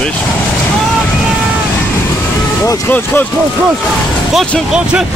Beş. Koş koş koş koş koş. Koşun koşun.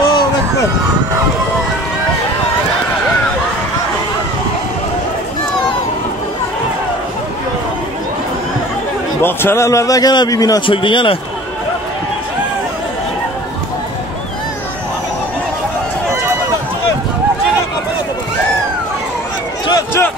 Allahu Ekber. Bak Fenerler'de gene bir bina çöktü gene. Çık çık.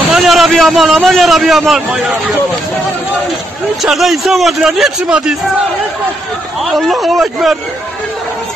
Aman yarabbi aman aman yarabbi aman. İçeride insan vardılar niye çıkmadınız? Allahu Ekber.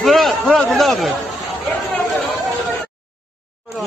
Bırak bırak burada abi.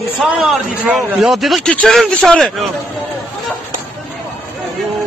İnsan vardı içeride. Ya dedik çıkın dışarı.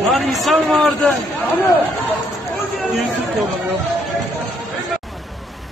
Lan insan vardı.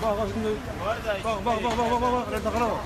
Bak bak bak bak bak bak rentakara bak.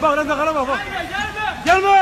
Bak rentakara bak bak. Gelme.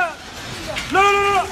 La la la la.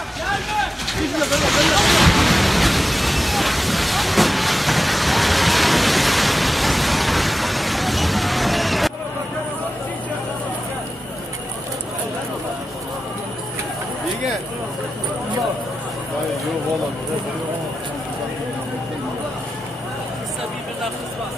Onlar susmaz.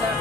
Sen...